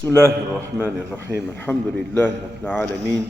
Bismillahirrahmanirrahim. Elhamdülillahi Rabbil alemin.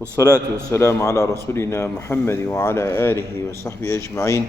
Ve salatu ve selamu ala Resulina Muhammed ve ala alihi ve sahbihi ecma'in.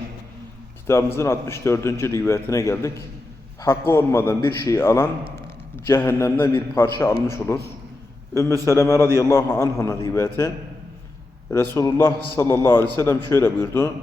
Kitabımızın 64. rivayetine geldik. Hakkı olmadan bir şeyi alan cehennemden bir parça almış olur. Ümmü Seleme radıyallahu anh'ın rivayeti. Resulullah sallallahu aleyhi ve sellem şöyle buyurdu.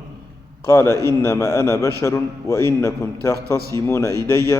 قال إنما أنا بشر وإنكم تختصمون إلي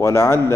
ولعل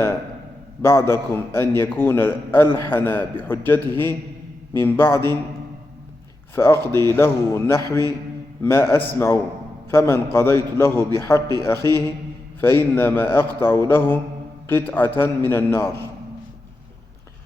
ba'dakum en yekuna elhana bi hujjatihi min ba'din fa aqdi lehu nahvi ma esma'u femen qadaytu lehu bi haqqi ahihi fe innema aqta'u lehu kit'aten minen nar.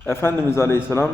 Efendimiz Aleyhisselam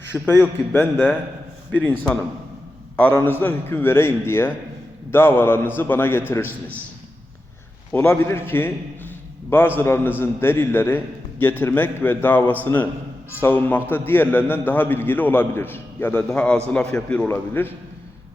şüphe yok ki ben de bir insanım. Aranızda hüküm vereyim diye davalarınızı bana getirirsiniz. Olabilir ki bazılarınızın delilleri getirmek ve davasını savunmakta diğerlerinden daha bilgili olabilir ya da daha az laf yapıyor olabilir.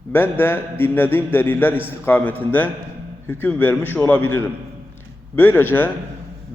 Ben de dinlediğim deliller istikametinde hüküm vermiş olabilirim. Böylece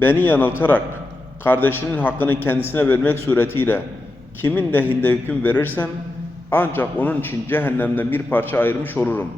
beni yanıltarak kardeşinin hakkını kendisine vermek suretiyle kimin lehinde hüküm verirsem ancak onun için cehennemden bir parça ayırmış olurum.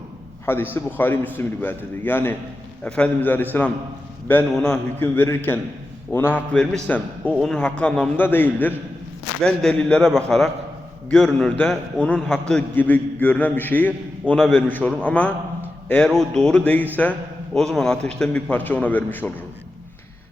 Hadisi Bukhari Müslim rivayet ediyor. Yani Efendimiz Aleyhisselam ben ona hüküm verirken ona hak vermişsem o onun hakkı anlamında değildir. Ben delillere bakarak görünürde onun hakkı gibi görünen bir şeyi ona vermiş olurum. Ama eğer o doğru değilse o zaman ateşten bir parça ona vermiş olurum.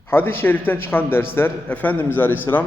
Hadis-i şeriften çıkan dersler Efendimiz Aleyhisselam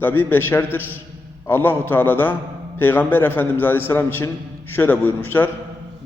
da bir beşerdir. Allahu Teala da Peygamber Efendimiz Aleyhisselam için şöyle buyurmuşlar.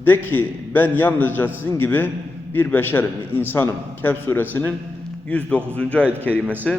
De ki ben yalnızca sizin gibi bir beşerim, insanım. Kehf suresinin 109. ayet-i kerimesi.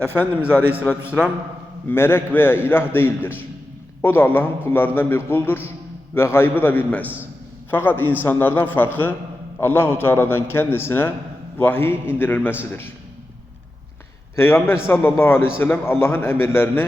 Efendimiz Aleyhisselatü Vesselam melek veya ilah değildir. O da Allah'ın kullarından bir kuldur ve gaybı da bilmez. Fakat insanlardan farkı Allahu Teala'dan kendisine vahiy indirilmesidir. Peygamber sallallahu aleyhi ve sellem Allah'ın emirlerini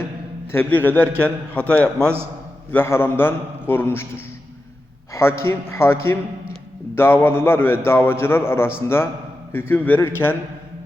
tebliğ ederken hata yapmaz ve haramdan korunmuştur. Hakim, hakim davalılar ve davacılar arasında hüküm verirken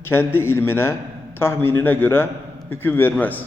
kendi ilmine, tahminine göre hüküm vermez.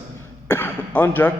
Ancak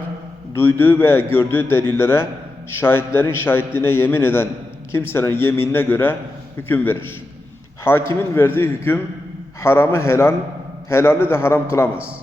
duyduğu veya gördüğü delillere şahitlerin şahitliğine yemin eden kimsenin yeminine göre hüküm verir. Hakimin verdiği hüküm haramı helal, helali de haram kılamaz.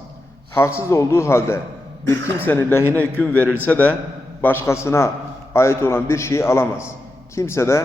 Haksız olduğu halde bir kimsenin lehine hüküm verilse de başkasına ait olan bir şeyi alamaz. Kimse de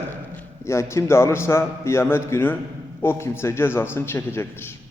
yani kim de alırsa kıyamet günü o kimse cezasını çekecektir.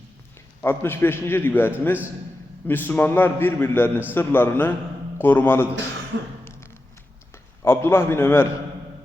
65. rivayetimiz Müslümanlar birbirlerinin sırlarını korumalıdır. Abdullah bin Ömer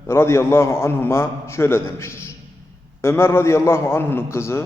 radıyallahu anhuma şöyle demiştir. Ömer radıyallahu anh'unun kızı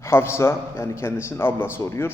Hafsa yani kendisinin ablası oluyor.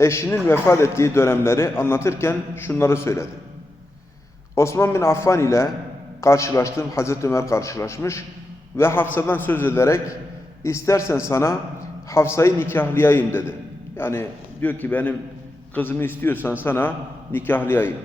Eşinin vefat ettiği dönemleri anlatırken şunları söyledi. Osman bin Affan ile karşılaştım. Hazreti Ömer karşılaşmış ve Hafsa'dan söz ederek istersen sana Hafsa'yı nikahlayayım dedi. Yani diyor ki benim kızımı istiyorsan sana nikahlayayım.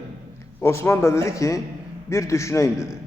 Osman da dedi ki bir düşüneyim dedi.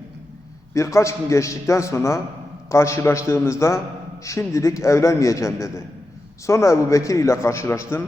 Birkaç gün geçtikten sonra karşılaştığımızda şimdilik evlenmeyeceğim dedi. Sonra Ebu Bekir ile karşılaştım.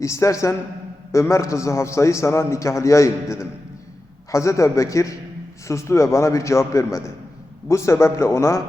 İstersen Ömer kızı Hafsa'yı sana nikahlayayım dedim. Hazreti Ebu Bekir sustu ve bana bir cevap vermedi. Bu sebeple ona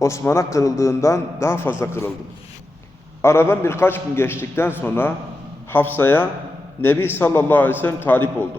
Osman'a kırıldığından daha fazla kırıldım. Aradan birkaç gün geçtikten sonra Hafsa'ya Nebi sallallahu aleyhi ve sellem talip oldu.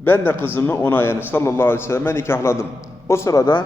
Ben de kızımı ona yani sallallahu aleyhi ve selleme nikahladım. O sırada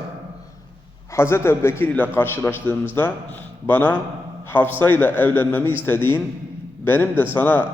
Hazreti Ebu Bekir ile karşılaştığımızda bana Hafsa ile evlenmemi istediğin benim de sana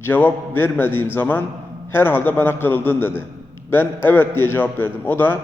cevap vermediğim zaman herhalde bana kırıldın dedi. Ben evet diye cevap verdim. O da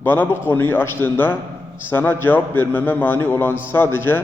bana bu konuyu açtığında sana cevap vermeme mani olan sadece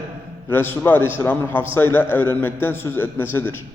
Resulullah Aleyhisselam'ın Hafsa ile evlenmekten söz etmesidir.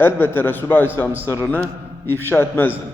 Elbette Resulullah Aleyhisselam'ın sırrını ifşa etmezdim.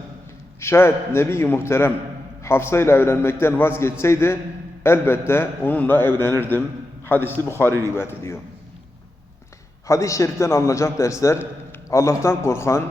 Şayet Nebi-i Muhterem Hafsa ile evlenmekten vazgeçseydi elbette onunla evlenirdim. Hadisi Bukhari rivayet ediyor. Hadis-i şeriften alınacak dersler Allah'tan korkan,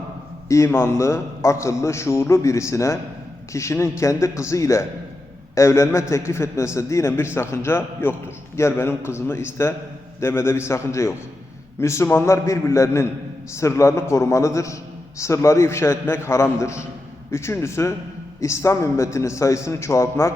imanlı, akıllı, şuurlu birisine kişinin kendi kızı ile evlenme teklif etmesine dinen bir sakınca yoktur. Gel benim kızımı iste demede bir sakınca yok. Müslümanlar birbirlerinin sırlarını korumalıdır. Sırları ifşa etmek haramdır. Üçüncüsü, İslam ümmetinin sayısını çoğaltmak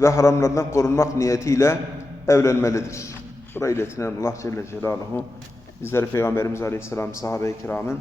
ve haramlardan korunmak niyetiyle evlenmelidir. Burayı iletilen Allah Celle Celaluhu bizleri Peygamberimiz Aleyhisselam sahabe-i kiramın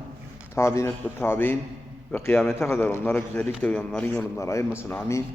tabi'in ve tabi'in ve kıyamete kadar onlara güzellikle uyanların yolundan ayırmasın. Amin.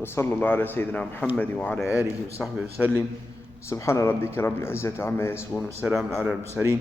Ve sallallahu aleyhi ve seyyidina Muhammed ve ala alihi ve sahbihi ve sellim. سبحان ربك رب العزة عما يصفون وسلام على المرسلين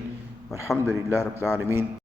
والحمد لله رب العالمين